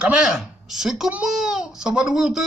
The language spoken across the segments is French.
Même, c'est comment Ça va de côté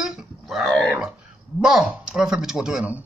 Voilà. Bon, on va faire un petit côté maintenant.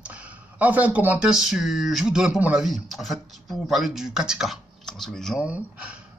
On va faire un commentaire sur... Je vais vous donner un peu mon avis, en fait, pour parler du Katika. Parce que les gens...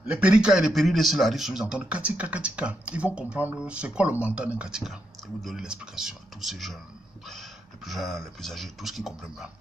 Les péricas et les péris de arrivent sur ils entendent Katika, Katika. Ils vont comprendre c'est quoi le mental d'un Katika. Et vous donner l'explication à tous ces jeunes, les plus jeunes, les plus âgés, tous qui comprennent pas.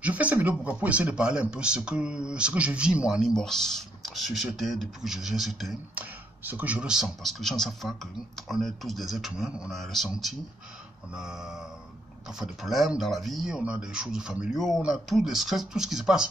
Je fais cette vidéo Pour essayer de parler un peu ce que, ce que je vis moi en inbox sur ce terre, depuis que j'ai ce terre, ce que je ressens. Parce que les gens savent pas qu'on est tous des êtres humains, on a un ressenti, on a parfois des problèmes dans la vie, on a des choses familiaux, on a tout, tout ce qui se passe.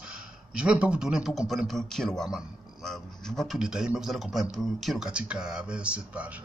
Je vais un peu vous donner un peu, comprendre un peu qui est le Waman. Euh, je ne vais pas tout détailler, mais vous allez comprendre un peu qui est le Katika avec cette page.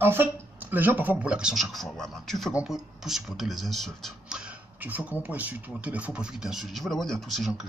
En fait, les gens parfois me posent la question chaque fois, Waman, tu fais comment pour, pour supporter les insultes? Tu fais comment pour supporter les faux profits qui t'insultent? Je veux d'abord dire à tous ces gens que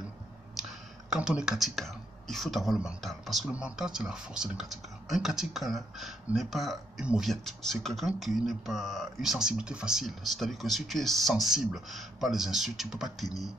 quand on est Katika, il faut avoir le mental. Parce que le mental, c'est la force d'un Katika. Un Katika n'est pas une mauviette. C'est quelqu'un qui n'est pas une sensibilité facile. C'est-à-dire que si tu es sensible par les insultes, tu ne peux pas tenir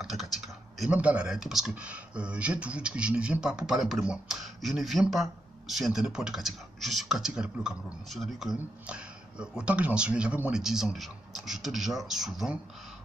en tant Katika. Et même dans la réalité, parce que euh, j'ai toujours dit que je ne viens pas, pour parler un peu de moi, je ne viens pas sur Internet pour être Katika. Je suis Katika depuis le Cameroun. C'est-à-dire que, euh, autant que je m'en souviens, j'avais moins de 10 ans déjà. J'étais déjà souvent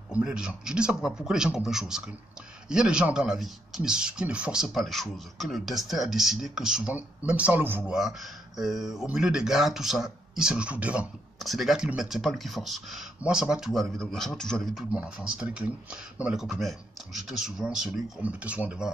au milieu des gens. Je dis ça pourquoi, pourquoi les gens comprennent une chose. Il y a des gens dans la vie qui ne, forcent pas les choses, que le destin a décidé que souvent, même sans le vouloir, euh, au milieu des gars, tout ça, il se retrouve devant. C'est des gars qui le mettent, c'est pas lui qui force. Moi, ça va toujours arriver, ça va toujours arriver toute mon enfance. C'est-à-dire même à l'école primaire, j'étais souvent celui qu'on me mettait souvent devant.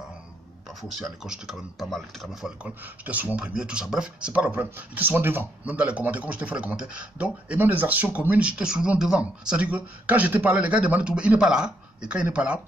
Parfois aussi à l'école, j'étais quand même pas mal, j'étais quand même fort à l'école. J'étais souvent premier, tout ça. Bref, c'est pas le problème. J'étais souvent devant, même dans les commentaires, quand j'étais fait les commentaires. Donc, et même les actions communes, j'étais souvent devant. C'est-à-dire que quand j'étais pas là, les gars demandaient tout, il n'est pas là. Et quand il n'est pas là,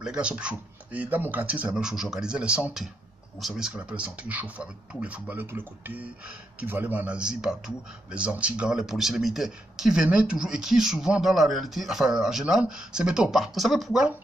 les gars sont chauds. Et dans mon quartier, c'est la même chose. J'organisais les santé. Vous savez ce qu'on appelle les santé chauffe avec tous les footballeurs, tous les côtés, qui aller en Asie partout, les anti-gants, les policiers, les militaires, qui venaient toujours et qui souvent dans la réalité, enfin en général, se mettaient au pas. Vous savez pourquoi?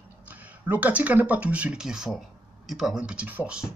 Le Katika n'est pas toujours celui qui est fort. Il peut avoir une petite force.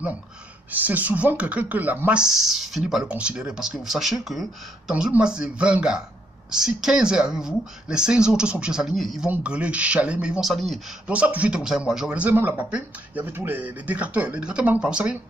Non. C'est souvent quelqu'un que la masse finit par le considérer. Parce que vous sachez que dans une masse de 20 gars, si 15 est avec vous, les 5 autres sont obligés de s'aligner. Ils vont gueuler, chaler, mais ils vont s'aligner. Donc ça, toujours été comme ça moi. J'organisais même la papée, il y avait tous les, les décrateurs. Les décrateurs, vous savez,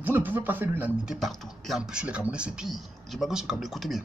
vous ne pouvez pas faire l'unanimité partout. Et en plus, les Camerounais, c'est pire. Je m'agresse sur le Camerounais. Écoutez bien.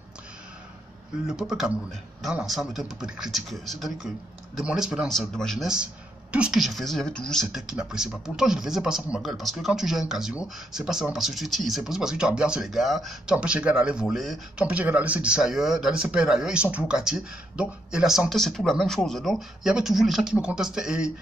Le peuple camerounais, dans l'ensemble, est un peuple de critiqueurs. C'est-à-dire que, de mon expérience de ma jeunesse, tout ce que je faisais, j'avais toujours ces têtes qui n'appréciaient pas. Pourtant, je ne faisais pas ça pour ma gueule. Parce que quand tu gères un casino, c'est pas seulement parce que tu tires. C'est parce que tu ambiances les gars, tu empêches les gars d'aller voler, tu empêches les gars d'aller se distraire ailleurs, d'aller se perdre ailleurs. Ils sont toujours quartier. Donc, et la santé, c'est tout la même chose. Donc, il y avait toujours les gens qui me contestaient. Et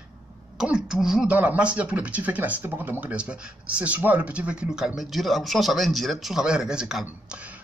comme toujours dans la masse, il y a tous les petits faits qui n'assistaient pas contre le manque d'esprit. C'est souvent le petit fait qui nous calmait. Soit ça avait un direct, soit ça avait un regard, c'est calme.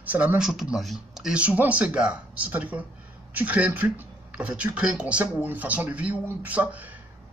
C'est la même chose toute ma vie. Et souvent, ces gars, c'est-à-dire que tu crées un truc, enfin, tu crées un concept ou une façon de vie ou tout ça.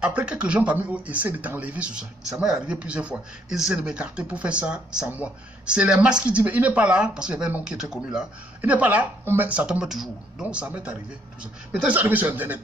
Après, quelques gens parmi eux essaient de t'enlever sur ça. Ça m'est arrivé plusieurs fois. Ils essaient de m'écarter pour faire ça sans moi. C'est les masques qui disent, mais il n'est pas là, parce qu'il y avait un nom qui est très connu là. Il n'est pas là, ça tombe toujours. Donc ça m'est arrivé. Tout ça. C'est arrivé sur Internet.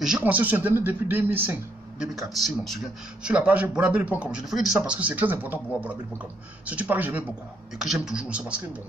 Et j'ai commencé sur Internet depuis 2005. 2004, si je m'en souviens, sur la page bonabel.com. Je ne fais que dire ça parce que c'est très important pour moi, bonabel.com. Si tu parles que j'aimais beaucoup et que j'aime toujours, c'est parce que bon,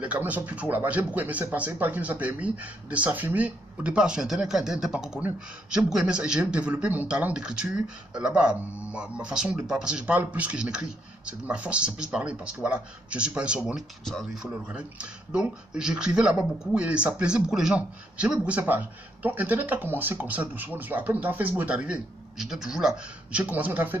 les Camerounais sont plus trop là-bas. J'ai beaucoup aimé cette passé parce qu'il nous a permis de s'affirmer au départ sur Internet quand Internet n'était pas connu. J'ai beaucoup aimé ça j'ai développé mon talent d'écriture là-bas, ma, façon de parler, parce que je parle plus que je n'écris. Ma force, c'est plus parler parce que voilà, je ne suis pas un sorbonique, il faut le reconnaître. Donc, j'écrivais là-bas beaucoup et ça plaisait beaucoup les gens. J'aimais beaucoup ces pages. Donc, Internet a commencé comme ça, doucement. Après, maintenant, Facebook est arrivé. J'étais toujours là. J'ai commencé à faire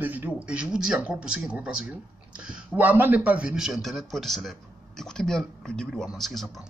des vidéos. Et je vous dis encore pour ceux qui ne comprennent pas ce que Waman n'est pas venu sur Internet pour être célèbre. Écoutez bien le début de Waman, ce que ça prend.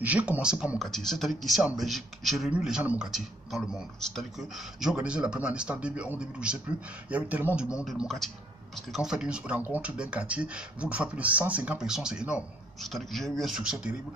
J'ai commencé par mon quartier. C'est-à-dire qu'ici en Belgique, j'ai réuni les gens de mon quartier dans le monde. C'est-à-dire que j'ai organisé la première année, c'était en 2011, 2012, je ne sais plus. Il y avait tellement du monde de mon quartier. Parce que quand vous faites une rencontre d'un quartier, vous devez faire plus de 150 personnes, c'est énorme. C'est-à-dire que j'ai eu un succès terrible.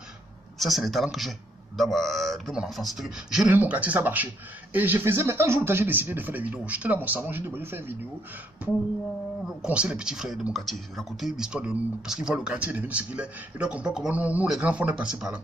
Ça, c'est les talents que j'ai dans ma, depuis mon enfance. J'ai réuni mon quartier, ça marchait. Et je faisais, mais un jour, j'ai décidé de faire des vidéos. J'étais dans mon salon, j'ai dit, bon, je vais faire une vidéo pour conseiller les petits frères de mon quartier, raconter l'histoire de nous, parce qu'ils voient le quartier devenu ce qu'il est. Ils doivent comprendre comment nous, nous les grands fonds, on est passés par là.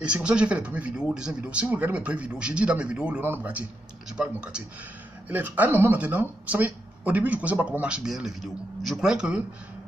Et c'est comme ça que j'ai fait les premières vidéos, deuxième vidéo. Si vous regardez mes premières vidéos, j'ai dit dans mes vidéos le nom de mon quartier. Je parle de mon quartier. Les, à un moment maintenant, vous savez, au début, je ne connaissais pas comment marchent bien les vidéos. Je croyais que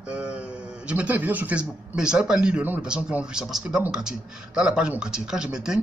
euh, je mettais les vidéos sur Facebook, mais je ne savais pas lire le nombre de personnes qui ont vu ça. Parce que dans mon quartier, dans la page de mon quartier, quand je mettais,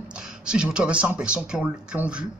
si je me trouve avec 100 personnes qui ont, vu,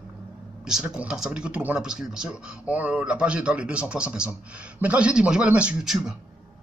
je serais content. Ça veut dire que tout le monde a vu. Parce que oh, la page est dans les 200, 300 personnes. Maintenant, j'ai dit, moi, je vais les mettre sur YouTube.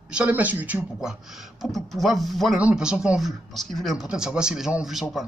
Je suis mettre sur YouTube, pourquoi? Pour pouvoir voir le nombre de personnes qui ont vu. Parce qu'il est important de savoir si les gens ont vu ça ou pas.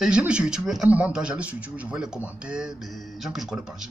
Et j'ai mis sur YouTube, un moment donné, j'allais sur YouTube, je voyais les commentaires des gens que je connais pas. Je,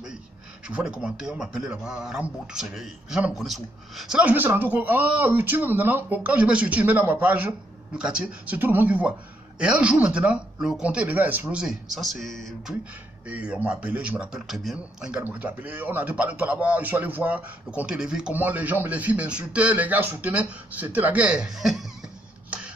je vois les commentaires, on m'appelait là-bas, Rambo, tout ça. Les gens ne me connaissent pas. C'est là que je me suis rendu compte, ah, YouTube maintenant, quand je mets sur YouTube, je mets dans ma page du quartier, c'est tout le monde qui voit. Et un jour maintenant, le compte devait exploser. Ça, c'est le truc. Et on m'a appelé, je me rappelle très bien. Un gars m'a appelé. On a parlé de toi là-bas. Je suis allé voir le compte élevé, comment les gens, les filles m'insultaient, les gars soutenaient. C'était la guerre.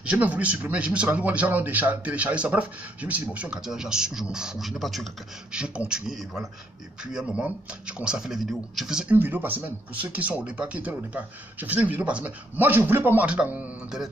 J'ai même voulu supprimer. Je me suis rendu compte les gens ont téléchargé ça. Bref, je me suis dit, bon, si je me fous. Je n'ai pas tué quelqu'un. J'ai continué et voilà. Et puis, à un moment, j'ai commencé à faire les vidéos. Je faisais une vidéo par semaine. Pour ceux qui sont au départ, qui étaient au départ, je faisais une vidéo par semaine. Moi, je ne voulais pas m'entrer dans Internet.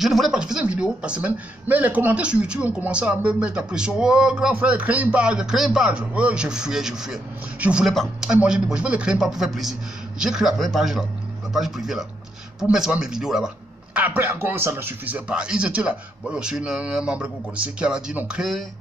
Je ne voulais pas, je faisais une vidéo par semaine, mais les commentaires sur YouTube ont commencé à me mettre la pression. Oh, grand frère, crée une page, crée une page. Oh, je fuyais, je fuyais. Je ne voulais pas. Et moi, j'ai dit, bon, je vais les créer une page pour faire plaisir. J'ai créé la première page là, la page privée là, pour mettre mes vidéos là-bas. Après encore, ça ne suffisait pas. Ils étaient là. Bon, y a un membre que vous connaissez qui m'a dit, non, créez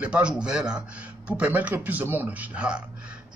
les pages ouvertes là, pour permettre que plus de monde. Je ah,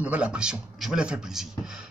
me met la pression. Je vais les faire plaisir.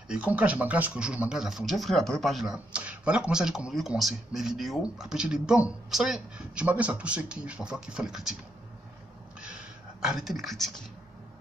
Et comme quand je m'engage quelque chose, je m'engage à fond. J'ai fait la première page là. Voilà comment ça j'ai commencé mes vidéos. Après, j'ai dit, bon, vous savez, je m'adresse à tous ceux qui, parfois, qui font les critiques. Arrêtez de critiquer.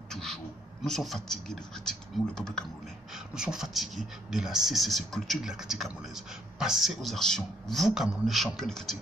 Toujours. Nous sommes fatigués de critiques, nous, le peuple camerounais. Nous sommes fatigués de la CCC, culture de la critique camerounaise. Passez aux actions. Vous, Camerounais, champions de critique,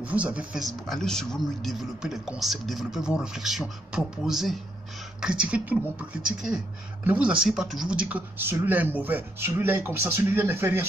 vous avez Facebook, allez sur vous, développer des concepts, développer vos réflexions, proposez Critiquez tout le monde pour critiquer. Ne vous asseyez pas toujours, vous dites que celui-là est mauvais, celui-là est comme ça, celui-là ne fait rien.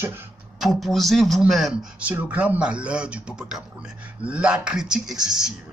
Proposez vous-même. C'est le grand malheur du peuple camerounais. La critique excessive.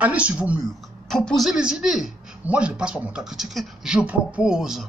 Allez sur vos murs. Proposez les idées. Moi, je ne passe pas mon temps à critiquer. Je propose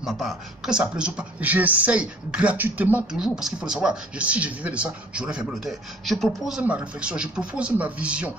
ma part. Que ça plaise ou pas, j'essaye gratuitement toujours, parce qu'il faut le savoir, si je vivais de ça, j'aurais fermé le terre. Je propose ma réflexion, je propose ma vision.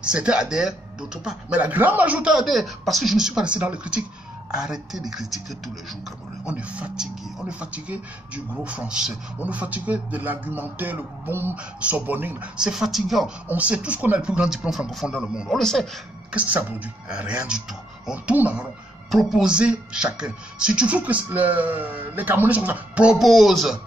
Certains adhèrent, d'autres pas. Mais la grande majorité adhère parce que je ne suis pas resté dans les critiques. Arrêtez de critiquer tous les jours Cameroun. On est fatigué. On est fatigué du gros français. On est fatigué de l'argumentaire, le bon soborning. C'est fatigant. On sait tous qu'on a le plus grand diplôme francophone dans le monde. On le sait. Qu'est-ce que ça produit? Rien du tout. On tourne en rond. Proposez chacun. Si tu trouves que les Camerounais sont comme ça, propose.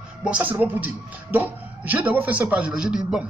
Bon, ça c'est bon pour dire. Donc, j'ai d'abord fait cette page-là. J'ai dit, bon,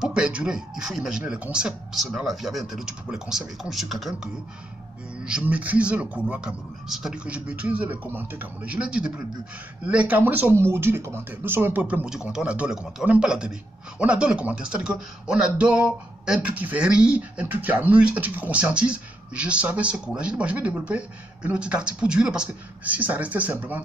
pour perdurer, il faut imaginer les concepts. Que dans la vie, avec Internet, tu peux les concepts. Et comme je suis quelqu'un que euh, je maîtrise le couloir camerounais. C'est-à-dire que je maîtrise les commentaires camerounais. Je l'ai dit depuis le début. Les Camerounais sont maudits les commentaires. Nous sommes un peuple maudit commentaires. On adore les commentaires. On n'aime pas la télé. On adore les commentaires. C'est-à-dire qu'on adore un truc qui fait rire, un truc qui amuse, un truc qui conscientise. Je savais ce courage. J'ai dit, moi, je vais développer une autre article pour durer parce que si ça restait simplement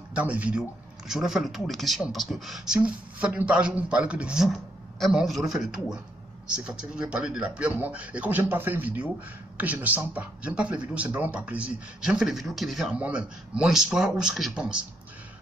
dans mes vidéos, j'aurais fait le tour des questions. Parce que si vous faites une page où vous ne parlez que de vous, un moment, vous aurez fait le tour. Hein. C'est facile, vous avez parlé de la pluie un moment. Et comme j'aime pas faire une vidéo que je ne sens pas, j'aime pas faire les vidéos simplement par plaisir. J'aime faire les vidéos qui reviennent à moi-même, mon histoire ou ce que je pense.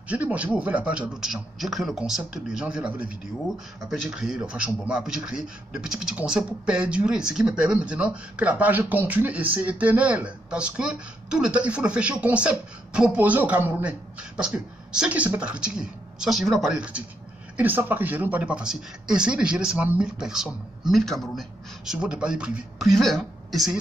J'ai dit, bon, je vais ouvrir la page à d'autres gens. J'ai créé le concept, les gens viennent avec les vidéos. Après, j'ai créé le fashion bomber. Après, j'ai créé de petits, petits concepts pour perdurer. Ce qui me permet maintenant que la page continue et c'est éternel. Parce que tout le temps, il faut réfléchir au concept proposé aux Camerounais. Parce que ceux qui se mettent à critiquer, ça, je vais en parler de critique. Ils ne savent pas que gérer un parti pas facile. Essayez de gérer seulement 1000 personnes, 1000 Camerounais, sur votre page privée. Privé, hein? Essayez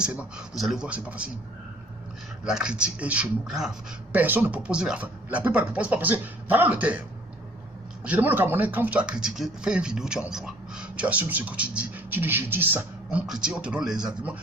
seulement. Vous allez voir, c'est pas facile. La critique est chez nous grave. Personne ne propose, enfin, la plupart ne proposent pas parce que, voilà le terre. Je demande au Camerounais, quand tu as critiqué, fais une vidéo, tu envoies. Tu assumes ce que tu dis. Tu dis, je dis ça. On critique, on te donne les arguments.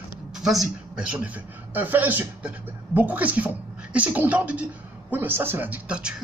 Vas-y, personne ne fait. Euh, fais un Beaucoup, qu'est-ce qu'ils font? Ils sont contents de dire, oui, mais ça, c'est la dictature.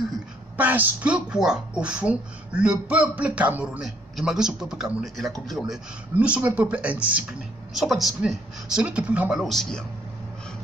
Parce que quoi? Au fond, le peuple camerounais, je m'adresse au peuple camerounais et la communauté nous sommes un peuple indiscipliné. Nous ne sommes pas disciplinés. C'est notre plus grand malheur aussi. Hein.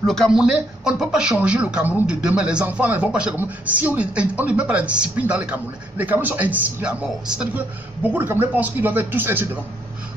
Le Camerounais, on ne peut pas changer le Cameroun de demain. Les enfants ne vont pas changer le. Si on ne met pas la discipline dans les Camerounais, les Camerounais sont indisciplinés à mort. C'est-à-dire que beaucoup de Camerounais pensent qu'ils doivent tous être devant.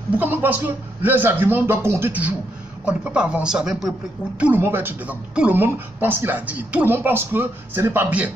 Beaucoup de Camerounais pensent que leurs arguments doivent compter toujours. On ne peut pas avancer avec un peuple où tout le monde va être devant. Tout le monde pense qu'il a dit. Tout le monde pense que ce n'est pas bien.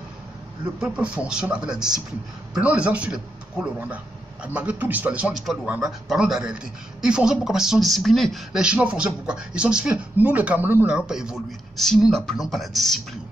Le peuple fonctionne avec la discipline. Prenons l'exemple sur les le Rwanda. Malgré toute l'histoire, les l'histoire du Rwanda, parlons de la réalité. Ils fonctionnent pourquoi Parce qu'ils sont disciplinés. Les Chinois fonctionnent pourquoi Ils sont disciplinés. Nous, les Camerounais, nous n'allons pas évoluer si nous n'apprenons pas la discipline.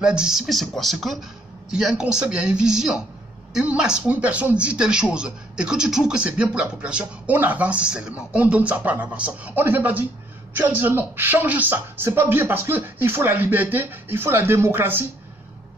La discipline, c'est quoi? C'est qu'il y a un concept, il y a une vision. Une masse ou une personne dit telle chose et que tu trouves que c'est bien pour la population, on avance seulement. On donne sa part en avançant. On ne vient pas dire tu as dit non, change ça. C'est pas bien parce que il faut la liberté, il faut la démocratie.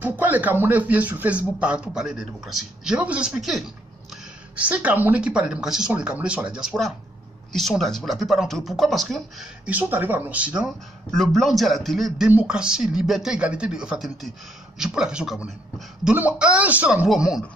Pourquoi les Camerounais viennent sur Facebook pour parler de démocratie Je vais vous expliquer. Ces Camerounais qui parlent de démocratie sont les Camerounais sur la diaspora. Ils sont dans la diaspora, la plupart d'entre eux. Pourquoi? Parce qu'ils sont arrivés en Occident, le blanc dit à la télé démocratie, liberté, égalité, fraternité. Je pose la question au Camerounais. Donnez-moi un seul endroit au monde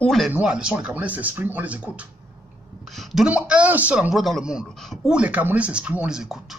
où les Noirs, les les Camerounais s'expriment, on les écoute. Donnez-moi un seul endroit dans le monde où les Camerounais s'expriment, on les écoute.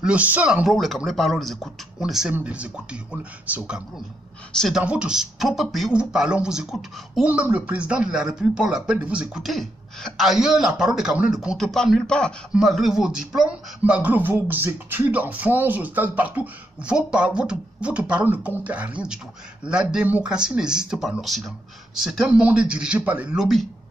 Le seul endroit où les Camerounais parlent, on les écoute. On essaie même de les écouter. C'est au Cameroun. C'est dans votre propre pays où vous parlez, on vous écoute. Ou même le président de la République prend la peine de vous écouter. Ailleurs, la parole des Camerounais ne compte pas nulle part. Malgré vos diplômes, malgré vos études en France, aux États-Unis, partout, votre, votre parole ne compte à rien du tout. La démocratie n'existe pas en Occident. C'est un monde dirigé par les lobbies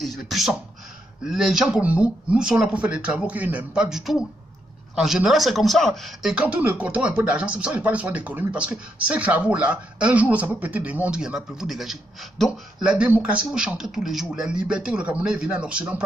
et les puissants. Les gens comme nous, nous sommes là pour faire des travaux qu'ils n'aiment pas du tout. En général, c'est comme ça. Et quand nous comptons un peu d'argent, c'est pour ça que je parle souvent d'économie, parce que ces travaux-là, un jour, ça peut péter des mondes, il y en a plus, vous dégager. Donc, la démocratie, vous chantez tous les jours. La liberté, le Camerounais vient en Occident.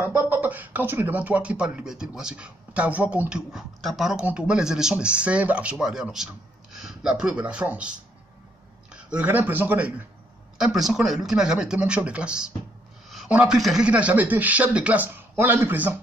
Quand tu lui demandes, toi qui parles de liberté, ta voix compte où? Ta parole compte où? Mais les élections ne servent absolument à rien en Occident. La preuve, la France. Regardez un président qu'on a élu. Un président qu'on a élu qui n'a jamais été même chef de classe. On a pris quelqu'un qui n'a jamais été chef de classe. On l'a mis président.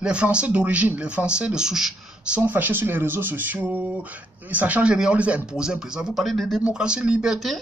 Les Français d'origine, les Français de souche, sont fâchés sur les réseaux sociaux. Ça change rien, on les a imposés un président. Vous parlez de démocratie, liberté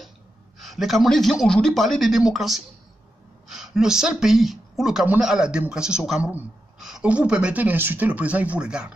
Les Camerounais viennent aujourd'hui parler de démocratie. Le seul pays où le Camerounais a la démocratie, c'est au Cameroun. Vous permettez d'insulter le président, il vous regarde.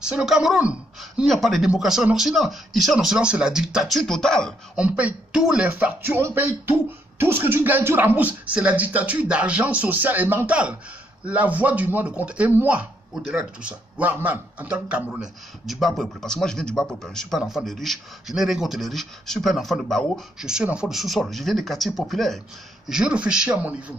C'est le Cameroun. Il n'y a pas de démocratie en Occident. Ici en Occident, c'est la dictature totale. On paye tous les factures, on paye tout. Tout ce que tu gagnes, tu rembourses. C'est la dictature d'argent social et mental. La voix du noir de compte. Et moi, au-delà de tout ça, Warman, en tant que Camerounais, du bas peuple, parce que moi je viens du bas peuple, je ne suis pas un enfant de riches, je n'ai rien contre les riches, je ne suis pas un enfant de Bao, je suis un enfant de sous-sol, je viens des quartiers populaires. Je réfléchis à mon niveau.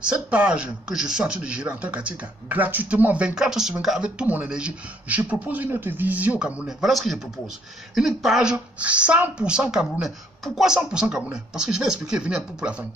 Cette page que je suis en train de gérer en tant qu'Atika, gratuitement, 24 sur 24, avec toute mon énergie, je propose une autre vision camerounais. Voilà ce que je propose. Une page 100% camerounais. Pourquoi 100% camerounais? Parce que je vais expliquer, venir un peu pour la fin.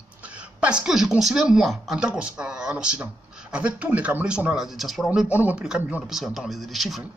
Parce que je considère, moi, en tant qu'en avec tous les Camerounais qui sont dans la diaspora, on ne voit plus de 4 millions depuis longtemps, les, les chiffres. Hein.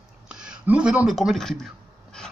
Nous venons de combien de tribus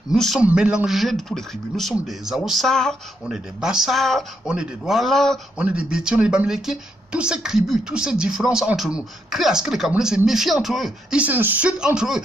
nous sommes mélangés de tous les tribus. Nous sommes des Aoussa, on est des Bassa, on est des Douala, on est des Béti, on est des Bamileke. Tous ces tribus, toutes ces différences entre nous créent à ce que les Camerounais se méfient entre eux. Ils s'insultent entre eux.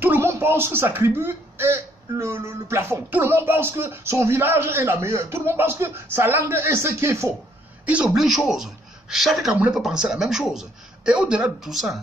tout le monde pense que sa tribu est le, le, plafond. Tout le monde pense que son village est la meilleure. Tout le monde pense que sa langue est ce qui est faux. Ils oublient une chose. Chaque Camerounais peut penser la même chose. Et au-delà de tout ça,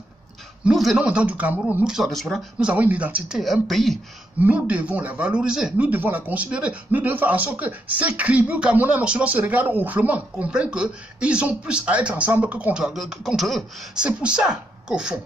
nous venons maintenant du Cameroun, nous qui sommes diaspora, nous avons une identité, un pays. Nous devons la valoriser, nous devons la considérer. Nous devons faire en sorte que ces tribus camerounais non se regardent autrement, comprennent qu'ils ont plus à être ensemble que contre, eux. C'est pour ça qu'au fond,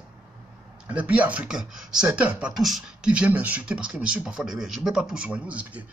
les pays africains, certains, pas tous, qui viennent m'insulter parce qu'ils m'insultent parfois derrière, je ne mets pas tous, je vais vous expliquer.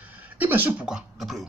Ils m'insultent pourquoi, d'après eux?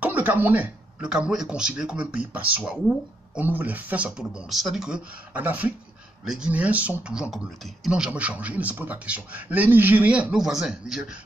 Comme le Camerounais, le Cameroun est considéré comme un pays passoire où on ouvre les fesses à tout le monde. C'est-à-dire qu'en Afrique, les Guinéens sont toujours en communauté. Ils n'ont jamais changé, ils ne se posent pas de questions. Les Nigériens, nos voisins,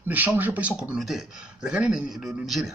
ne changent pas, ils sont communautaires. Regardez le, Nigeria.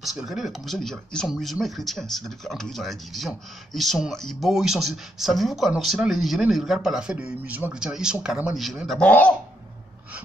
Parce que regardez les communautés nigériennes, ils sont musulmans et chrétiens. C'est-à-dire qu'entre eux, ils ont la division. Ils sont Ibo, ils sont. Savez-vous quoi, en Occident, les Nigériens ne regardent pas l'affaire des musulmans chrétiens? Ils sont carrément Nigériens. D'abord,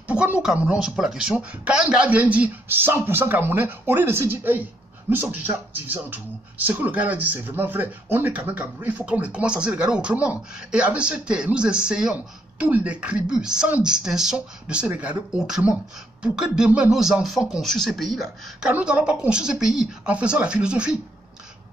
pourquoi nous, Camerounais, on se pose la question? Quand un gars vient dire 100% Camerounais, au lieu de se dire, hey, nous sommes déjà divisés entre nous. Ce que le gars a dit, c'est vraiment vrai. On est quand même Cameroun. Il faut qu'on commence à se regarder autrement. Et avec cette terre, nous essayons tous les tribus, sans distinction, de se regarder autrement. Pour que demain, nos enfants conçuent ces pays-là. Car nous n'allons pas construire ces pays en faisant la philosophie.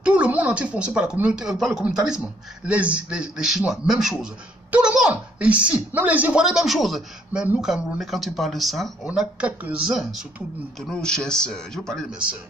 Tout le monde entier foncé par, la communauté, euh, par le communautarisme. Les, Chinois, même chose. Tout le monde est ici. Même les Ivoiriens, même chose. Mais nous, Camerounais, quand tu parles de ça, on a quelques-uns, surtout de nos chers sœurs. Je veux parler de mes sœurs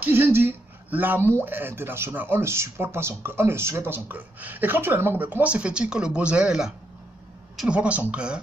qui vient dire l'amour international. On ne supporte pas son cœur. On ne supporte pas son cœur. Et quand tu la demandes, comment se fait-il que le beau est là? Tu ne vois pas son cœur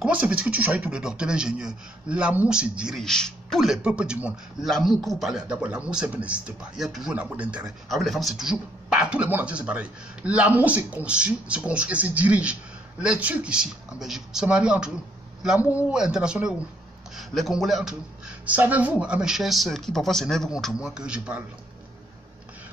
Comment se fait-il que tu choisis tous les docteurs, l'ingénieur L'amour se dirige. Tous les peuples du monde. L'amour que vous parlez, d'abord, l'amour simple n'existe pas. Il y a toujours un amour d'intérêt. Avec les femmes, c'est toujours. Partout le monde entier, c'est pareil. L'amour se construit, se construit et se dirige. Les Turcs ici, en Belgique, se marient entre eux. L'amour international où? Les Congolais entre eux. Savez-vous, à mes chers qui parfois s'énervent contre moi que je parle,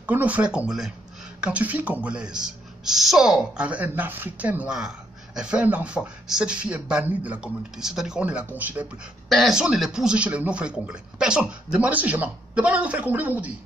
que nos frères congolais, quand une fille congolaise sort avec un Africain noir, elle fait un enfant, cette fille est bannie de la communauté. C'est-à-dire qu'on ne la considère plus. Personne ne l'épouse chez nos frères congolais. Personne. Demandez si je mens. Demandez à nos frères congolais, vont vous dire.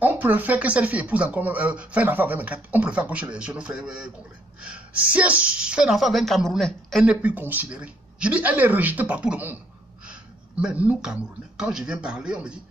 On préfère que cette fille épouse encore, euh, fait un enfant avec 24. On préfère encore chez nos frères euh, congolais. Si elle fait un enfant avec un Camerounais, elle n'est plus considérée. Je dis, elle est rejetée par tout le monde. Mais nous, Camerounais, quand je viens parler, on me dit,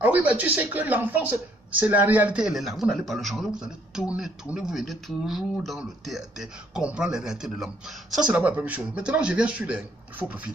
ah oui, mais tu sais que l'enfant, c'est la réalité, elle est là. Vous n'allez pas le changer, vous allez tourner, tourner, vous venez toujours dans le théâtre, comprendre les réalités de l'homme. Ça, c'est la première chose. Maintenant, je viens sur les faux profils.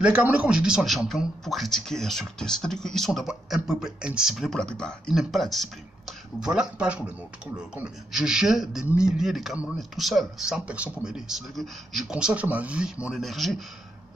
Les Camerounais, comme je dis, sont les champions pour critiquer et insulter. C'est-à-dire qu'ils sont d'abord un peu indisciplinés pour la plupart. Ils n'aiment pas la discipline. Voilà une page comme le, comme le, comme le mien. Je gère des milliers de Camerounais tout seul, sans personne pour m'aider. C'est-à-dire que je consacre ma vie, mon énergie,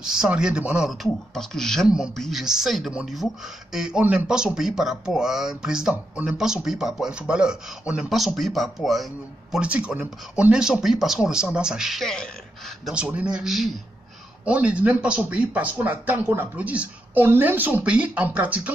sans rien demander en retour. Parce que j'aime mon pays, j'essaye de mon niveau. Et on n'aime pas son pays par rapport à un président. On n'aime pas son pays par rapport à un footballeur. On n'aime pas son pays par rapport à une politique. On aime, on aime son pays parce qu'on ressent dans sa chair, dans son énergie. On n'aime pas son pays parce qu'on attend qu'on applaudisse. On aime son pays en pratiquant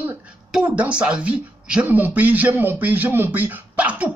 tout dans sa vie. J'aime mon pays, j'aime mon pays, j'aime mon pays, partout.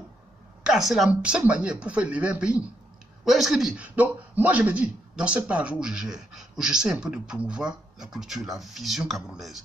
Car c'est la seule manière pour faire lever un pays. Vous voyez ce que je dis Donc, moi, je me dis, dans cette page où je gère, où j'essaie un peu de promouvoir la culture, la vision camerounaise.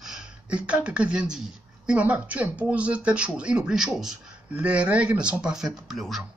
Et quand quelqu'un vient dire, oui, maman, tu imposes telle chose, il oublie une chose. Les règles ne sont pas faites pour plaire aux gens.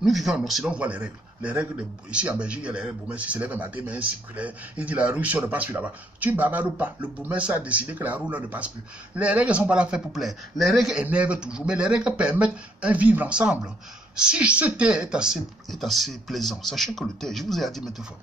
Nous vivons en Occident, on voit les règles. Les règles, ici en Belgique, il y a les règles. Boumès, il se lève un matin, mais un circulaire. Il dit la rue, si on ne passe plus là-bas. Tu bavardes ou pas. Le Boumès a décidé que la rue ne passe plus. Les règles ne sont pas là faites pour plaire. Les règles énervent toujours, mais les règles permettent un vivre ensemble. Si ce thé est assez, est assez plaisant, sachez que le thé, je vous ai dit maintes fois,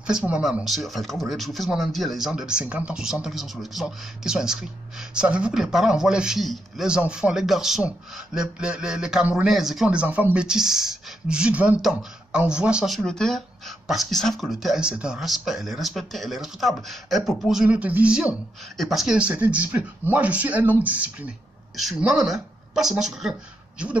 Facebook m'a annoncé, enfin, quand vous regardez, Facebook même dit les gens de 50 ans, 60 ans qui sont, qui sont, qui sont inscrits. Savez-vous que les parents envoient les filles, les enfants, les garçons, les, les, les, Camerounaises qui ont des enfants métis, 18, 20 ans, envoient ça sur le terre? Parce qu'ils savent que le terre a un certain respect, elle est respectée, elle est respectable. Elle propose une autre vision. Et parce qu'il y a une certaine discipline. Moi, je suis un homme discipliné. Je suis moi-même, hein, pas seulement sur quelqu'un. Je vous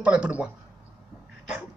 parler un peu de moi.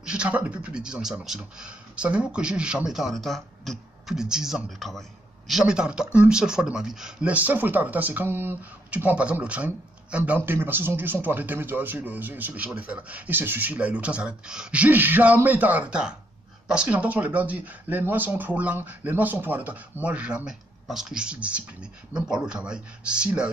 Je travaille depuis plus de 10 ans ici en Occident. Savez-vous que j'ai jamais été en retard de plus de 10 ans de travail. J'ai jamais été en retard une seule fois de ma vie. Les seules fois où été en retard, c'est quand tu prends par exemple le train, un blanc témé, parce qu'ils sont, ils sont train de sur, le, sur, sur les chemins de fer. Là. Ils se suicident là et le train s'arrête. J'ai jamais été en retard. Parce que j'entends sur les blancs dire les noirs sont trop lents, les noirs sont trop en retard. Moi, jamais. Parce que je suis discipliné. Même pour aller au travail, si le,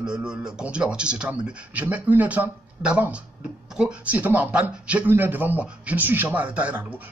le, conduit la voiture c'est 30 minutes, je mets une heure 30 d'avance. Si je tombe en panne, j'ai une heure devant moi. Je ne suis jamais en retard.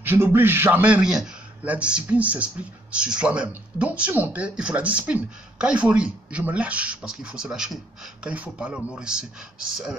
Je n'oublie jamais rien la discipline s'explique sur soi-même. Donc, sur mon terre, il faut la discipline. Quand il faut rire, je me lâche parce qu'il faut se lâcher. Quand il faut parler, honorer,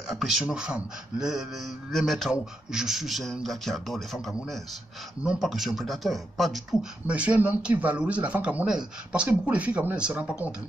apprécier nos femmes, les, mettre en haut. Je suis un gars qui adore les femmes camerounaises. Non pas que je suis un prédateur, pas du tout. Mais je suis un homme qui valorise la femme camerounaise. Parce que beaucoup de filles camerounaises ne se rendent pas compte. Hein.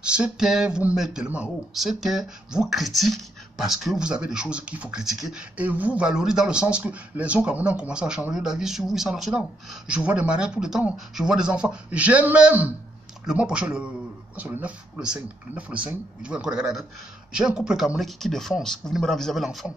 Cette terre vous met tellement haut. Cette terre vous critique parce que vous avez des choses qu'il faut critiquer et vous valorisez dans le sens que les hommes camerounais ont commencé à changer d'avis sur vous ici en Occident. Je vois des mariages tout le temps, je vois des enfants. J'ai même, le mois prochain, le, le 9 ou le 5, le 9 ou le 5, je vais encore regarder la date, j'ai un couple camerounais qui, qui défonce, vous venez me rendre vis-à-vis l'enfant.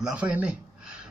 L'enfant est né.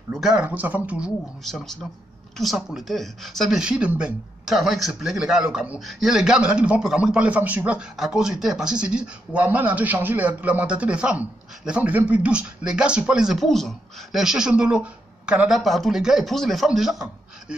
Le gars rencontre sa femme toujours ici en Occident. Tout ça pour le terre. C'est des filles de Mbeng. Avant, ils se plaignent les gars allaient au Cameroun. Il y a les gars maintenant qui ne vont plus au Cameroun, qui prennent les femmes sur place à cause du terre. Parce qu'ils se disent, Ouaman est en train de changer la, mentalité des femmes. Les femmes deviennent plus douces. Les gars se pas les épouses. Les l'eau, Canada, partout, les gars épousent les femmes déjà.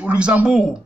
au Luxembourg,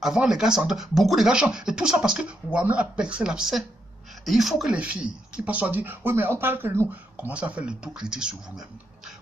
avant, les gars s'entendent. Beaucoup de gars chantent. Et tout ça parce que Ouaman a percé l'abcès. Et il faut que les filles qui passent à dire, oui, mais on parle que nous, commencez à faire le tout critique sur vous-même?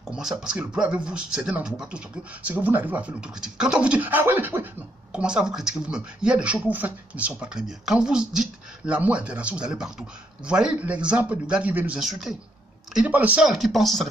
Commencez à, parce que le problème avec vous, certains d'entre vous, pas tous, c'est que vous n'arrivez pas à faire le tout critique. Quand on vous dit, ah oui, oui, non, commencez à vous critiquer vous-même. Il y a des choses que vous faites qui ne sont pas très bien. Quand vous dites l'amour international, vous allez partout. Vous voyez l'exemple du gars qui vient nous insulter. Il n'est pas le seul qui pense ça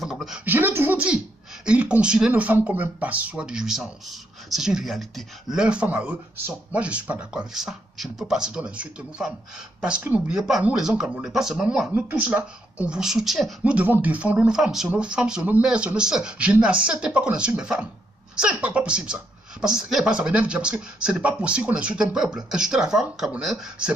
Je l'ai toujours dit. Et il considère nos femmes comme un passoire de jouissance. C'est une réalité. Leurs femmes à eux sont... Moi, je ne suis pas d'accord avec ça. Je ne peux pas accepter d'insulter nos femmes. Parce que n'oubliez pas, nous les hommes camerounais, pas seulement moi, nous tous là, on vous soutient. Nous devons défendre nos femmes. C'est nos femmes, c'est nos mères, c'est nos soeurs. Je n'accepte pas qu'on insulte mes femmes. C'est pas, pas possible ça. Parce que ça m'énerve parce que ce n'est pas possible qu'on insulte un peuple. Insulter la femme camerounaise, c'est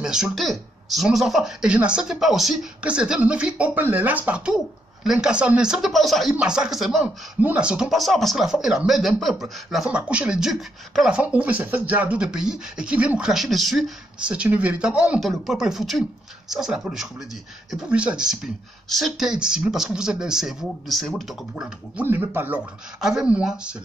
m'insulter. Ce sont nos enfants. Et je n'accepte pas aussi que certaines de nos filles open les lasses partout. L'incassa n'accepte pas ça. Il massacre ses membres. Nous n'acceptons pas ça parce que la femme est la mère d'un peuple. La femme a couché les ducs. Quand la femme ouvre ses fesses déjà à d'autres pays et qui vient nous cracher dessus, c'est une véritable honte. Le peuple est foutu. Ça, c'est la première chose que je voulais dire. Et pour vivre la discipline, c'était discipline parce que vous êtes le cerveau, le cerveau de vous. Vous n'aimez pas l'ordre. Avec moi, c'est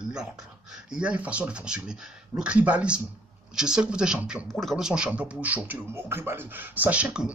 l'ordre. Il y a une façon de fonctionner. Le tribalisme. Je sais que vous êtes champion. Beaucoup de Camerounais sont champions pour sortir le mot tribalisme. Sachez que, il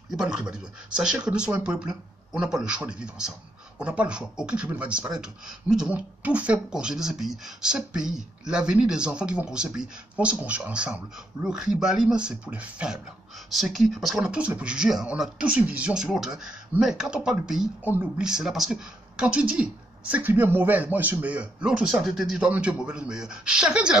n'y a pas de tribalisme. Sachez que nous sommes un peuple on n'a pas le choix de vivre ensemble. On n'a pas le choix. Aucune tribu ne va disparaître. Nous devons tout faire pour construire ce pays. Ce pays, l'avenir des enfants qui vont construire ce pays, vont se construire ensemble. Le tribalisme, c'est pour les faibles. Ce qui, parce qu'on a tous les préjugés, hein. on a tous une vision sur l'autre. Hein. Mais quand on parle du pays, on oublie cela. Parce que quand tu dis, cette tribu est mauvaise, moi je suis meilleur. L'autre aussi en train de te dire, toi-même tu es mauvais, tu es meilleur. Chacun dit la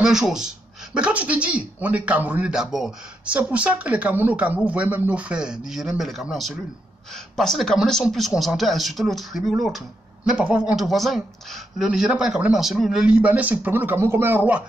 même chose. Mais quand tu te dis, on est Camerounais d'abord, c'est pour ça que les Camerounais au Cameroun voient même nos frères nigériens, mais les Camerounais en cellule. Parce que les Camerounais sont plus concentrés à insulter l'autre tribu ou l'autre. Mais parfois entre voisins. Le Nigérien pas un Camerounais, mais. Le Libanais se au Cameroun comme un roi.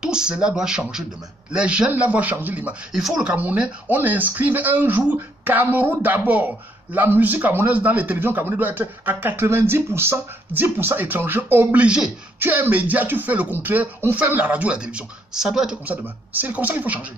Tout cela doit changer demain. Les jeunes là vont changer l'image. Il faut le Camerounais, on inscrive un jour Cameroun d'abord. La musique camerounaise dans les télévisions camerounaises doit être à 90%, 10% étranger, obligé. Tu es un média, tu fais le contraire, on ferme la radio et la télévision. Ça doit être comme ça demain. C'est comme ça qu'il faut changer.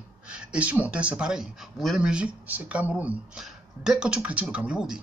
Et sur mon terre, c'est pareil. Vous voyez la musique, c'est Cameroun. Dès que tu critiques le Cameroun, je vous dis,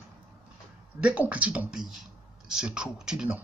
dès qu'on critique ton pays, c'est trop. Tu dis non.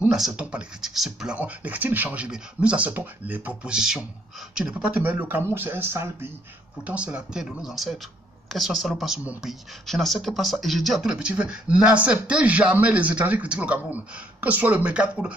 Nous n'acceptons pas les critiques. C'est plein. Les critiques ne changent rien. Nous acceptons les propositions. Tu ne peux pas te mettre le Cameroun, c'est un sale pays. Pourtant, c'est la terre de nos ancêtres. Qu'elle soit sale ou pas sur mon pays. Je n'accepte pas ça. Et j'ai dit à tous les petits frères, n'acceptez jamais les étrangers critiquer le Cameroun. Que ce soit le MECAT ou le,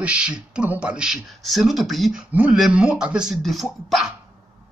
le chier. Tout le monde parle chier. C'est notre pays. Nous l'aimons avec ses défauts pas.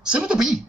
C'est notre pays.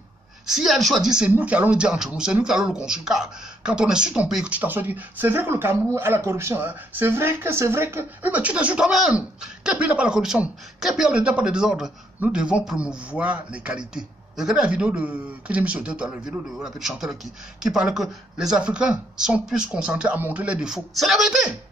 S'il y a des choses à dire, c'est nous qui allons le dire entre nous, c'est nous qui allons le construire. Car quand on est sur ton pays, que tu t'assois, c'est vrai que le Cameroun a la corruption. Hein. C'est vrai que, c'est vrai que. Oui, mais tu t'insultes toi-même. Quel pays n'a pas la corruption? Quel pays n'a pas de désordre? Nous devons promouvoir les qualités. Regardez la vidéo de, que j'ai mis sur le la vidéo de la petite chanteur qui, qui parle que les Africains sont plus concentrés à montrer les défauts. C'est la vérité.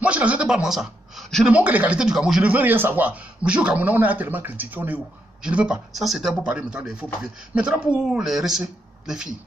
Moi, je n'accepte pas moi ça. Je ne montre que les qualités du Cameroun. Je ne veux rien savoir. Mais au Cameroun, on a tellement critiqué. On est où? Je ne veux pas. Ça, c'était pour parler maintenant des faux privés. Maintenant, pour les RC, les filles.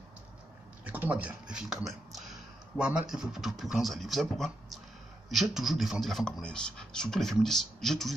Écoutez-moi bien, les filles, quand même. Wamal est votre plus grand allié. Vous savez pourquoi? J'ai toujours défendu la femme camerounaise. Surtout les féministes. J'ai toujours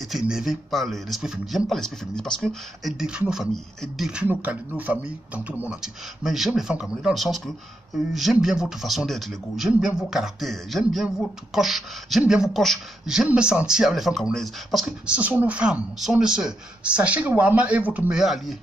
été énervé par l'esprit féministe. J'aime pas l'esprit féministe parce qu'elle détruit nos familles. Elle détruit nos, familles dans tout le monde entier. Mais j'aime les femmes camerounaises dans le sens que euh, j'aime bien votre façon d'être, les J'aime bien vos caractères. J'aime bien votre coche. J'aime bien vos coches. J'aime me sentir avec les femmes camerounaises. Parce que ce sont nos femmes, sont nos sœurs. Sachez que Wama est votre meilleur allié.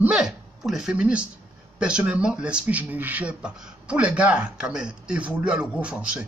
Mais pour les féministes, personnellement, l'esprit, je ne gère pas. Pour les gars, quand même, évoluer à le gros français,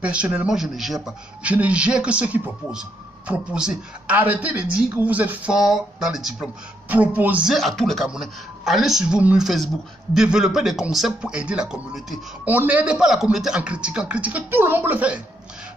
personnellement, je ne gère pas. Je ne gère que ceux qui proposent proposez. Arrêtez de dire que vous êtes fort dans les diplômes. Proposez à tous les Camerounais. Allez sur vos murs Facebook. Développez des concepts pour aider la communauté. On n'aide pas la communauté en critiquant. Critiquer, tout le monde le faire.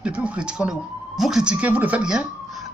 Depuis vous critiquez, on Vous critiquez, vous ne faites rien?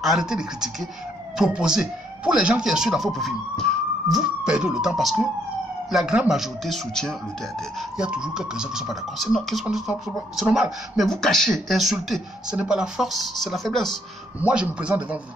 Arrêtez de critiquer. Proposez. Pour les gens qui insultent dans vos profils, vous perdez le temps parce que la grande majorité soutient le TNT. Il y a toujours quelques-uns qui ne sont pas d'accord. C'est normal. Mais vous cachez, insultez. Ce n'est pas la force, c'est la faiblesse. Moi, je me présente devant vous.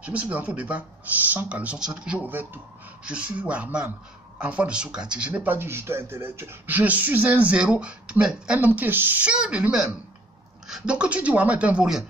Je me suis présenté au débat sans qu'elle sorte, que j'ai ouvert tout. Je suis Warman, enfant de Soukati. Je n'ai pas dit juste intellectuel. Je suis un zéro, mais un homme qui est sûr de lui-même. Donc, quand tu dis Warman est un vaurien,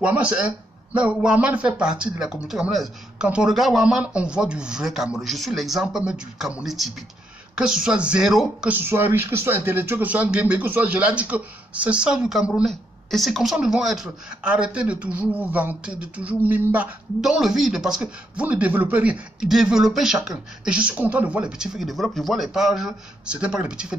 Warman, c'est un mais Waman fait partie de la communauté camerounaise. Quand on regarde Waman, on voit du vrai Cameroun. Je suis l'exemple même du Camerounais typique. Que ce soit zéro, que ce soit riche, que ce soit intellectuel, que ce soit game, que ce soit géladique, c'est ça du Camerounais. Et c'est comme ça que nous devons être. Arrêtez de toujours vous vanter, de toujours mimba dans le vide, parce que vous ne développez rien. Développez chacun. Et je suis content de voir les petits faits qui développent. Je vois les pages, certains pages les petits faits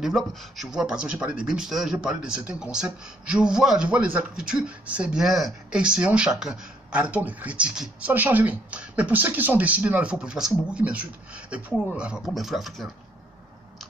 développent. Je vois, par exemple, j'ai parlé des bimsters, j'ai parlé de certains concepts. Je vois, je vois les agricultures, c'est bien. Essayons chacun. Arrêtons de critiquer. Ça ne change rien. Mais pour ceux qui sont décidés dans le faux profil, parce que beaucoup qui m'insultent, et pour, pour mes frères africains,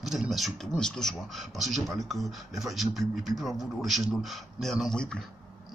vous devez m'insulter. Vous m'insultez souvent. Parce que j'ai parlé que les frères, peux plus vous, les chaînes n'en envoyez plus.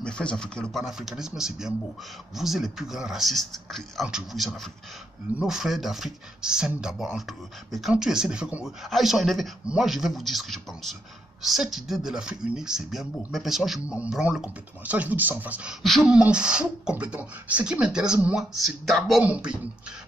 Mes frères africains, le panafricanisme, c'est bien beau. Vous êtes les plus grands racistes entre vous ici en Afrique. Nos frères d'Afrique s'aiment d'abord entre eux. Mais quand tu essaies de faire comme eux, ah, ils sont énervés. Moi, je vais vous dire ce que je pense. Cette idée de l'Afrique unie, c'est bien beau. Mais personnellement, je m'en branle complètement. Ça, je vous dis ça en face. Je m'en fous complètement. Ce qui m'intéresse, moi, c'est d'abord mon pays,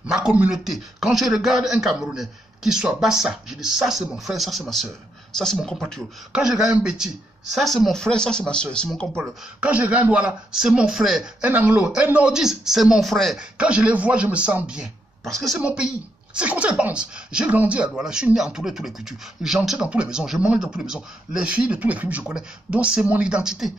ma communauté. Quand je regarde un Camerounais qui soit Bassa, je dis ça, c'est mon frère, ça, c'est ma soeur. Ça, c'est mon compatriote. Quand je regarde un Betty, ça, c'est mon frère, ça, c'est ma soeur, c'est mon compatriote. Quand je regarde un Douala, c'est mon frère. Un Anglo, un Nordiste, c'est mon frère. Quand je les vois, je me sens bien. Parce que c'est mon pays. C'est comme ça je pense. J'ai grandi à Douala, je suis né entouré de toutes les cultures. J'entre dans toutes les maisons, je mange dans toutes les maisons. Les filles de tous les tribus, je connais. Donc c'est mon identité.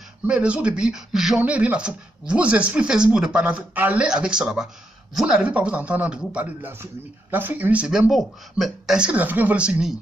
Mais les autres pays, j'en ai rien à foutre. Vos esprits Facebook de Panafrique, allez avec ça là-bas. Vous n'arrivez pas à vous entendre entre vous parler de l'Afrique unie. L'Afrique unie, c'est bien beau. Mais est-ce que les Africains veulent s'unir?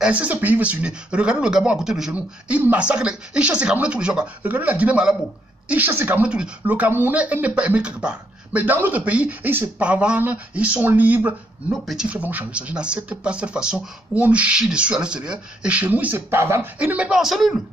Et si ce pays veut s'unir, regardez le Gabon à côté de chez nous. Il massacre, les... il chasse les Camerounais tous les jours. Regardez la Guinée-Malabo. Il chasse les Camerounais tous les jours. Le Camerounais n'est pas aimé quelque part. Mais dans notre pays, ils se pavanent, ils sont libres. Nos petits frères vont changer ça. Je n'accepte pas cette façon où on nous chie dessus à l'extérieur. Et chez nous, ils se pavanent et ils ne mettent pas en cellule.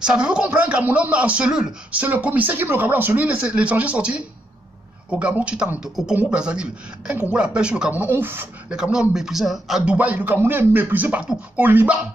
Savez-vous comprendre Camerounais met en cellule C'est le commissaire qui met le en cellule l'étranger sorti au Gabon, tu tentes. Au Congo, Brazzaville, un Congo l'appelle sur le Cameroun. On, les Camerounais ont méprisé. Hein. À Dubaï, le Camerounais est méprisé partout. Au Liban.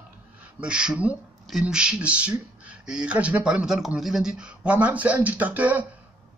Mais chez nous, ils nous chient dessus. Et quand je viens parler maintenant de communauté, ils viennent dire Ouaman, c'est un dictateur.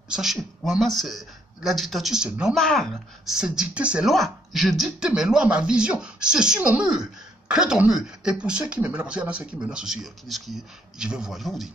Sachez, Ouaman, c'est. La dictature, c'est normal. C'est dicter ses lois. Je dicte mes lois, ma vision. C'est sur mon mur. Crée ton mur. Et pour ceux qui me menacent, parce qu'il y en a ceux qui me menacent aussi, qui disent que je vais voir, je vais vous dire.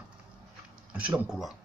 Je suis dans mon couloir.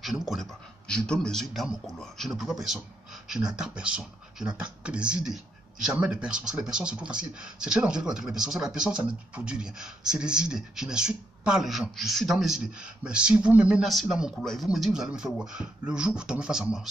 Je ne vous connais pas. Je donne mes yeux dans mon couloir. Je ne pas personne. Je n'attaque personne. Je n'attaque que des idées. Jamais des personnes. Parce que les personnes, c'est trop facile. C'est très dangereux d'attaquer les personnes. La personne, ça ne produit rien. C'est des idées. Je n'insulte pas les gens. Je suis dans mes idées. Mais si vous me menacez dans mon couloir et vous me dites, vous allez me faire voir, le jour où vous tombez face à moi,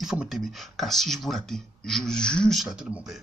il faut me t'aimer. Car si je vous rate, je juge la tête de mon père.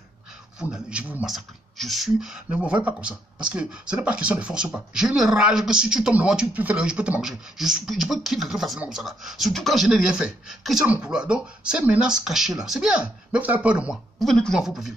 Vous je vais vous massacrer. Je suis. Ne me voyez pas comme ça. Parce que ce n'est pas question de force ou pas. J'ai une rage que si tu tombes devant, tu peux faire je peux te manger. Je, peux quitter quelqu'un facilement comme ça là. Surtout quand je n'ai rien fait. Que mon couloir. Donc, ces menaces cachées là, c'est bien. Mais vous avez peur de moi. Vous venez toujours en faux profil.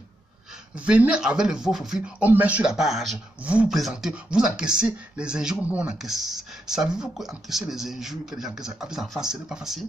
Venez avec vos profil, on met sur la page, vous vous présentez, vous encaissez les injures nous on encaisse. Savez-vous qu'encaisser les injures que les gens encaissent avec en face, ce n'est pas facile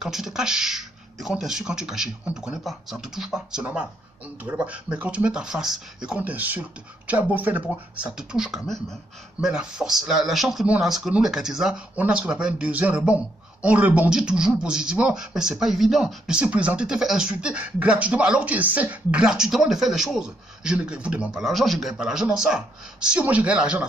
Quand tu te caches et qu'on t'insulte quand tu es caché, on ne te connaît pas, ça ne te touche pas, c'est normal on ne te pas. Mais quand tu mets ta face et qu'on t'insulte, tu as beau faire des problèmes, ça te touche quand même. Hein. Mais la force, la, chance que nous on a, c'est que nous les Katisas, on a ce qu'on appelle un deuxième rebond. On rebondit toujours positivement, mais c'est pas évident de se présenter, te faire insulter gratuitement, alors tu essaies gratuitement de faire des choses. Je ne vous demande pas l'argent, je ne gagne pas l'argent dans ça. Si moi je gagne l'argent dans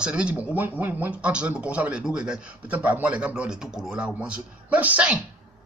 ça, je vais dire, bon, au moins, au moins, entre ça, je me conserve les deux, peut-être pas moi, les gars me donnent des tout là, au moins. Mais sain.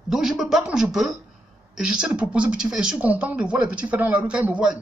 Donc je me bats comme je peux. Et j'essaie de proposer petit frère. Je suis content de voir les petits frères dans la rue quand ils me voient.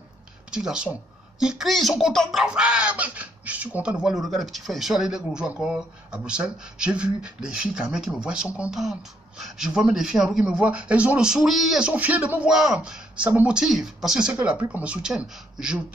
Petits garçons. Ils crient, ils sont contents. Grand frère Je suis content de voir le regard des petits frères. Je suis allé jour encore à Bruxelles. J'ai vu les filles quand même qui me voient, elles sont contentes. Je vois même des filles en rue qui me voient. Elles ont le sourire, elles sont fières de me voir. Ça me motive. Parce que c'est que la plupart me soutiennent.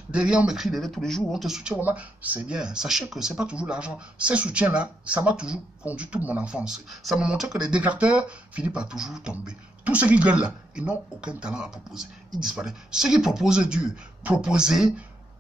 Derrière, on m'écrit des lettres tous les jours. On te soutient vraiment. C'est bien. Sachez que ce n'est pas toujours l'argent. Ces soutiens-là, ça m'a toujours conduit toute mon enfance. Ça m'a montré que les détracteurs finissent par toujours tomber. Tous ceux qui gueulent là, ils n'ont aucun talent à proposer. Ils disparaissent. Ceux qui proposent Dieu, proposez,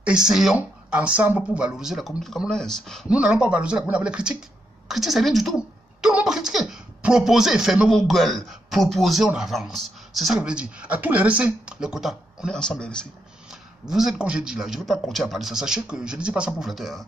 essayons ensemble pour valoriser la communauté camerounaise. Nous n'allons pas valoriser la communauté avec les critiques. Critiques, c'est rien du tout. Tout le monde peut critiquer. Proposez fermez vos gueules. Proposez, on avance. C'est ça que je voulais dire. À tous les récits, les quotas, on est ensemble les récits. Vous êtes, comme j'ai dit là, je ne vais pas continuer à parler de ça. Sachez que je ne dis pas ça pour flatter. Hein.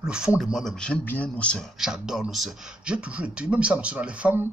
Le fond de moi-même, j'aime bien nos sœurs. J'adore nos sœurs. J'ai toujours été, même si ça, dans les femmes,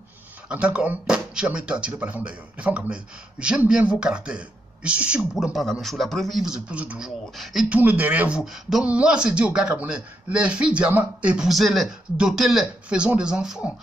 en tant qu'homme, j'ai jamais été attiré par les femmes d'ailleurs. Les femmes camerounaises. J'aime bien vos caractères. Je suis sûr que vous n'êtes pas la même chose. La preuve, ils vous épousent toujours. Ils tournent derrière vous. Donc, moi, c'est dit aux gars camerounais, les filles diamants, épousez-les, dotez-les, faisons des enfants.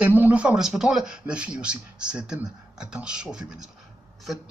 aimons nos femmes, respectons-les. Les filles aussi. Certaines, attention au féminisme. Faites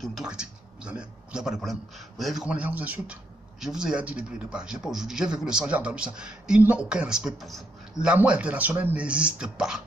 de l'autocritique. Vous allez, vous n'avez pas de problème. Vous avez vu comment les gens vous insultent? Je vous ai dit depuis le départ. J'ai pas aujourd'hui. J'ai vécu le sang, j'ai entendu ça. Ils n'ont aucun respect pour vous. L'amour international n'existe pas.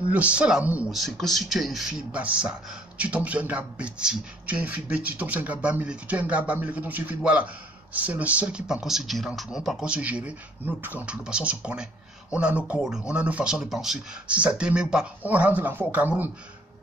Le seul amour, c'est que si tu es une fille bassa, tu tombes sur un gars bêti, tu es une fille bêti, tu tombes sur un gars bamilé, tu es un gars bamilé, tu tombes sur une fille, voilà. C'est le seul qui peut encore se gérer entre nous. On peut encore se gérer nos trucs entre nous parce qu'on se connaît. On a nos codes, on a nos façons de penser. Si ça t'aime ou pas, on rentre l'enfant au Cameroun.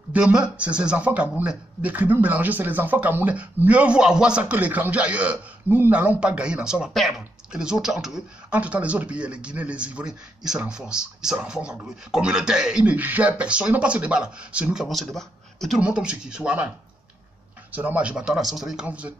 Demain, c'est ces enfants camerounais. Des crimes mélangés, c'est les enfants camerounais. Mieux vaut avoir ça que l'étranger ailleurs. Nous n'allons pas gagner dans ça, on va perdre. Les autres, entre eux, entre-temps, les autres pays, les Guinéens, les Ivoiriens, ils se renforcent. Ils se renforcent entre eux. Communautaire, ils ne gèrent personne. Ils n'ont pas ce débat-là. C'est nous qui avons ce débat. Et tout le monde tombe sur qui? Sur Waman. C'est normal, je m'attends à ça. Vous savez, quand vous êtes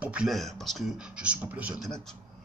populaire, parce que je suis populaire sur Internet,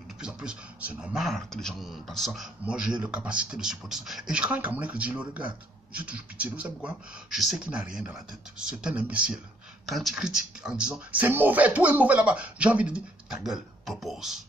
de plus en plus, c'est normal que les gens passent ça. Moi, j'ai la capacité de supporter ça. Et je crois un Camerounais que je le regarde. J'ai toujours pitié. Vous savez pourquoi? Je sais qu'il n'a rien dans la tête. C'est un imbécile. Quand il critique en disant c'est mauvais, tout est mauvais là-bas, j'ai envie de dire ta gueule, propose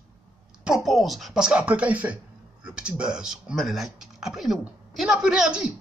propose. Parce qu'après, quand il fait le petit buzz, on met les likes. Après, il est où? Il n'a plus rien dire.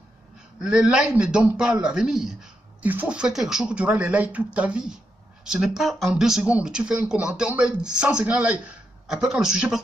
Les likes ne donnent pas l'avenir. Il faut faire quelque chose que tu auras les likes toute ta vie. Ce n'est pas en deux secondes, tu fais un commentaire, on met 150 likes. Après, quand le sujet passe,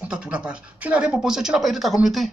on t'a tourné la page. Tu n'as rien proposé, tu n'as pas aidé ta communauté.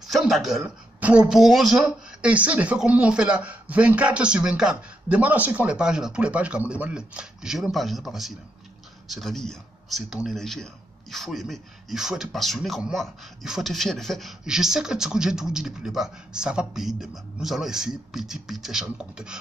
Ferme ta gueule, propose, essaie de faire comme nous on fait là, 24 sur 24. Demande à ceux qui ont les pages, là, tous les pages, demande-les. Gérer une page, c'est pas facile. Hein. C'est ta vie, hein. c'est ton énergie. Il faut aimer. Il faut être passionné comme moi. Il faut être fier de faire. Je sais que ce que j'ai tout dit depuis le départ, ça va payer demain. Nous allons essayer petit, petit à changer.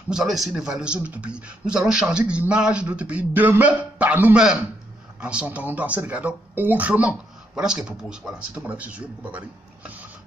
Nous allons essayer de valoriser notre pays. Nous allons changer l'image de notre pays demain par nous-mêmes. En s'entendant, en se regardant autrement. Voilà ce qu'elle propose. Voilà, c'était mon avis sur ce sujet. Beaucoup bavaré.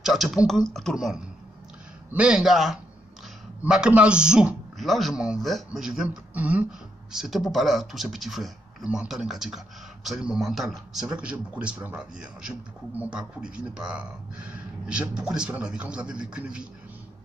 Ciao, à tout le monde. Mais, gars, là je m'en vais, mais je viens. Mhm. C'était pour parler à tous ces petits frères, le mental Nkatika. Vous savez, mon mental, c'est vrai que j'ai beaucoup d'espérance dans la vie. Hein. Beaucoup, mon parcours de vie n'est pas. J'ai beaucoup d'espérance dans la vie. Quand vous avez vécu une vie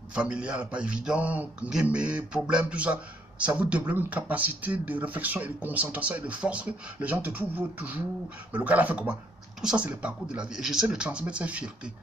familiale, pas évident, guémé, problème, tout ça, ça vous développe une capacité de réflexion et de concentration et de force. Les gens te trouvent toujours. Mais le cas l'a fait comment? Tout ça, c'est le parcours de la vie. Et j'essaie de transmettre cette fierté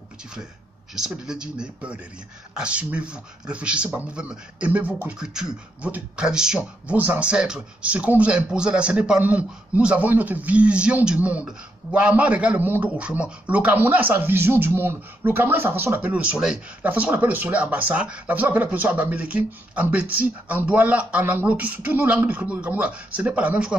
aux petits frères. J'espère de le dire, n'ayez peur de rien. Assumez-vous, réfléchissez par vous-même, aimez vos cultures, votre tradition, vos ancêtres. Ce qu'on nous a imposé là, ce n'est pas nous. Nous avons une autre vision du monde. Wama regarde le monde autrement. Le Cameroun a sa vision du monde. Le Cameroun a sa façon d'appeler le soleil. La façon d'appeler le soleil en Bassa, la façon d'appeler le soleil en Bameleki, en Beti, en Douala, en Anglo, toutes nos langues du Cameroun, ce n'est pas la même chose qu'en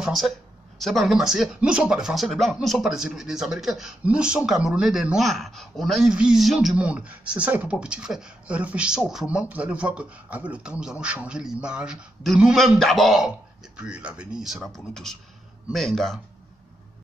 français. C'est pas. Nous ne sommes pas des Français, des Blancs. Nous ne sommes pas des, Américains. Nous sommes Camerounais, des Noirs. On a une vision du monde. C'est ça, faut pas, petit frère. Réfléchissez autrement. Vous allez voir qu'avec le temps, nous allons changer l'image de nous-mêmes d'abord. Et puis, l'avenir sera pour nous tous. Mais, gars,